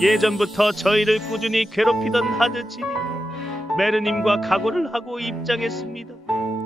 예전부터 저희를 꾸준히 괴롭히던 하드진이 메르님과 각오를 하고 입장했습니다.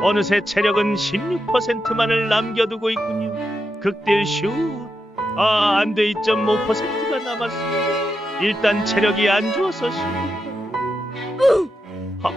어느새 체력은 16%만을 남겨두고 있군요. 극딜 슛. 아, 안 돼. 2.5%가 남았습니다. 일단 체력이 안 좋아서 쉽니다. 하,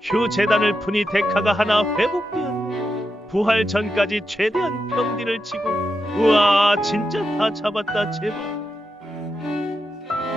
휴 재단을 푸니 데카가 하나 회복되었네. 부활 전까지 최대한 평딜을 치고 우와 진짜 다 잡았다 제발.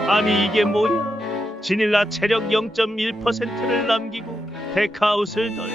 아니 이게 뭐야? 지닐라 체력 0.1%를 남기고 데카아웃을 덜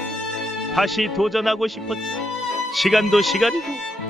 다시 도전하고 싶었지. 시간도 시간이고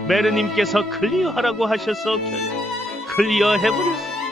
메르님께서 클리어하라고 하셔서 결국 클리어 해버렸습니다.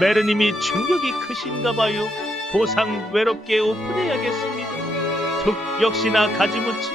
메르님이 충격이 크신가 봐요. 보상 외롭게 오픈해야겠습니다. 툭 역시나 가지무치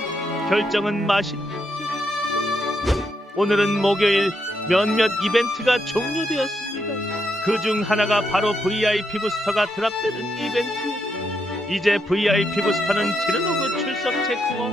결정은 맛있겠죠. 오늘은 목요일 몇몇 이벤트가 종료되었습니다. 그 중 하나가 바로 VIP 부스터가 드랍되는 이벤트. 이제 VIP 부스터는 티르노그 출석 체크와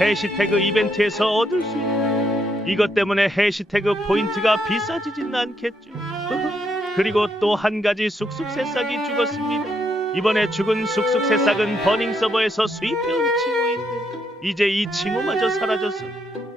해시태그 이벤트에서 얻을 수 있다. 이것 때문에 해시태그 포인트가 비싸지진 않겠죠. 그리고 또 한 가지 쑥쑥 새싹이 죽었습니다. 이번에 죽은 쑥쑥 새싹은 버닝 서버에서 수입해온 칭호인데 이제 이 칭호마저 사라져서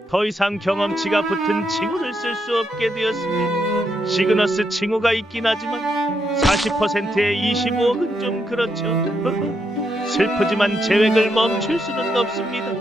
더 이상 경험치가 붙은 칭호를 쓸 수 없게 되었습니다. 시그너스 칭호가 있긴 하지만 40%의 25억은 좀 그렇죠. 슬프지만 계획을 멈출 수는 없습니다.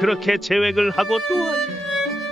그렇게 계획을 하고 또한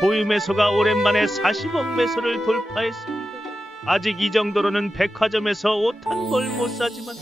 보유 매소가 오랜만에 40억 매소를 돌파했습니다. 아직 이 정도로는 백화점에서 옷 한 벌 못 사지만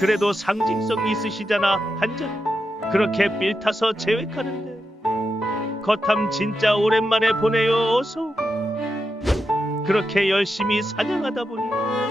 그래도 상징성 있으시잖아 한 잔. 그렇게 삘 타서 제획하는데 거탐 진짜 오랜만에 보내요 어서. 그렇게 열심히 사냥하다 보니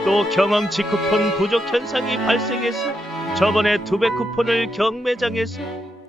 또 경험치 쿠폰 부족 현상이 발생해서 저번에 두 배 쿠폰을 경매장에서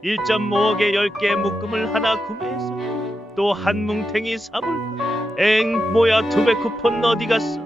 1.5억에 10개 묶음을 하나 구매해서 또 한 뭉탱이 사볼까 엥 뭐야 두 배 쿠폰 어디 갔어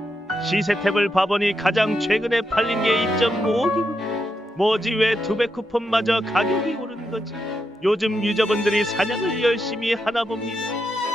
시세 탭을 봐보니 가장 최근에 팔린 게 2.5억이군 뭐지 왜 두 배 쿠폰마저 가격이 오 른 거지. 요즘 유저분들이 사냥을 열심히 하나 봅니다.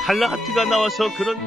달러하트가 나와서 그런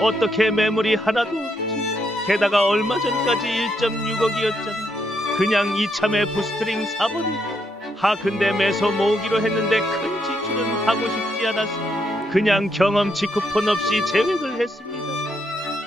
어떻게 매물이 하나도 없지. 게다가 얼마 전까지 1.6억이었잖아. 그냥 이참에 부스트링 사버리고. 하 근데 매서 모으기로 했는데 큰 지출은 하고 싶지 않아서 그냥 경험치 쿠폰 없이 제외를 했습니다.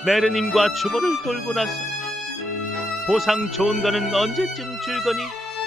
메르님과 주보를 돌고 나서 보상 좋은 거는 언제쯤 줄 거니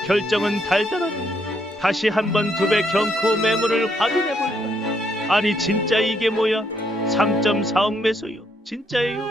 결정은 달달하네 다시 한번 두 배 경코 매물을 확인해 볼까 아니 진짜 이게 뭐야? 3.4억 매소요. 진짜예요?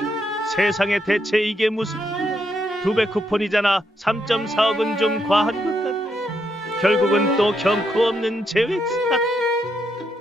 세상에 대체 이게 무슨 두 배 쿠폰이잖아. 3.4억은 좀 과한 것 같네. 결국은 또 경코 없는 제획 스타트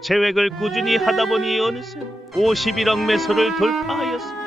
제획을 꾸준히 하다 보니 어느새 51억 매소를 돌파하였습니다.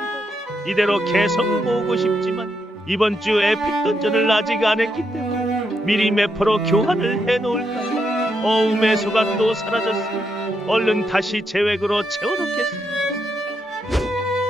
이대로 계속 모으고 싶지만 이번 주 에픽 던전을 아직 안 했기 때문에 미리 매포로 교환을 해놓을까? 어우 매소가 또 사라졌어 얼른 다시 제획으로 채워놓겠습니다.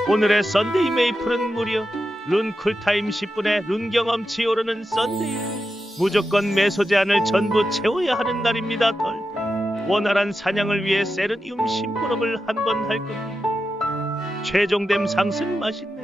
오늘의 썬데이 메이플은 무려 룬 쿨타임 10분에 룬 경험치 오르는 썬데이. 무조건 매소 제한을 전부 채워야 하는 날입니다 덜. 원활한 사냥을 위해 세르니움 심부름을 한 번 할 겁니다. 최종됨 상승 맛있네.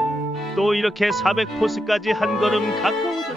또 이렇게 400포스까지 한 걸음 가까워졌습니다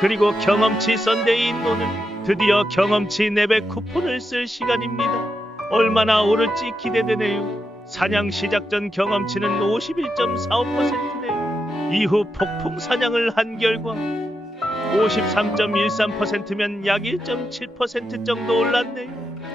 그리고 경험치 썬데이인 오늘 드디어 경험치 4배 쿠폰을 쓸 시간입니다 얼마나 오를지 기대되네요 사냥 시작 전 경험치는 51.45%네요. 이후 폭풍 사냥을 한 결과 53.13%면 약 1.7% 정도 올랐네요.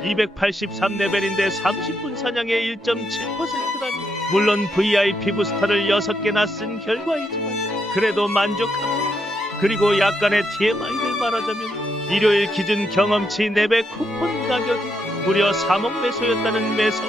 283레벨인데 30분 사냥에 1.7%라니 물론 VIP 부스터를 6개나 쓴 결과이지만 그래도 만족합니다. 그리고 약간의 TMI를 말하자면 일요일 기준 경험치 4배 쿠폰 가격이 무려 3억 매소였다는 매서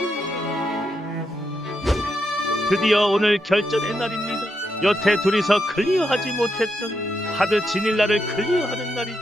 드디어 오늘 결전의 날입니다. 여태 둘이서 클리어하지 못했던 하드 지닐라를 클리어하는 날이죠.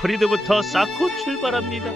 프리드부터 쌓고 출발합니다.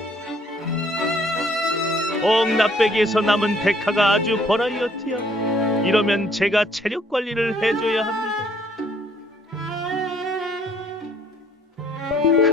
옥납배기에서 남은 데카가 아주 버라이어티야. 이러면 제가 체력 관리를 해줘야 합니다.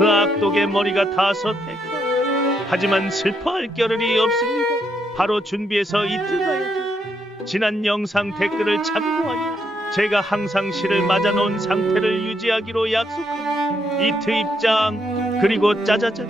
그 악독의 머리가 다섯 데카. 하지만 슬퍼할 겨를이 없습니다. 바로 준비해서 이틀 가야죠. 지난 영상 댓글을 참고하여 제가 항상 실을 맞아놓은 상태를 유지하기로 약속한 이트 입장 그리고 짜자잔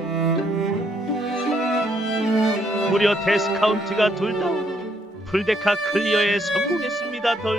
무려 데스카운트가 둘다운 풀데카 클리어에 성공했습니다 덜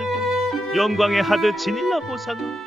영광의 하드 지닐라 보상은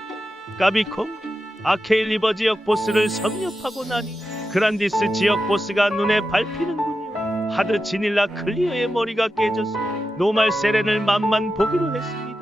까비콤 아케일 리버 지역 보스를 섭렵하고 나니 그란디스 지역 보스가 눈에 밟히는군요. 하드 지닐라 클리어의 머리가 깨져서 노말 세렌을 맛만 보기로 했습니다.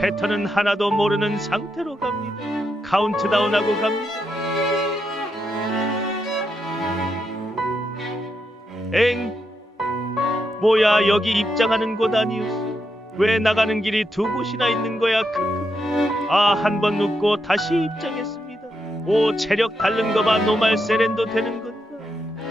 패턴은 하나도 모르는 상태로 갑니다. 카운트다운하고 갑니다. 엥? 뭐야 여기 입장하는 곳 아니었어? 왜 나가는 길이 두 곳이나 있는 거야? 크크. 아 한번 눕고 다시 입장했습니다 오 체력 다른 거 봐 노말 세렌도 되는 건가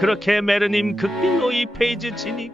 그렇게 메르님 극딜로 이 페이지 진입.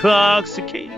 크악 스케일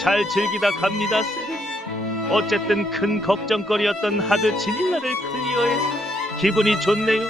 잘 즐기다 갑니다 세렌 어쨌든 큰 걱정거리였던 하드 지닐라를 클리어해서 기분이 좋네요.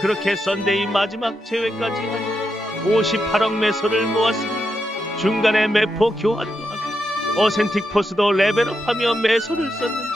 그렇게 썬데이 마지막 제외까지 하니 58억 매소를 모았습니다. 중간에 매포 교환도 하고 어센틱 포스도 레벨업하며 매소를 썼는데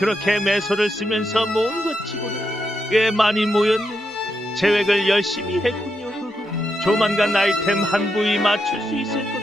그렇게 매소를 쓰면서 모은 것 치고는 꽤 많이 모였네요. 계획을 열심히 했군요. 조만간 아이템 한 부위 맞출 수 있을 것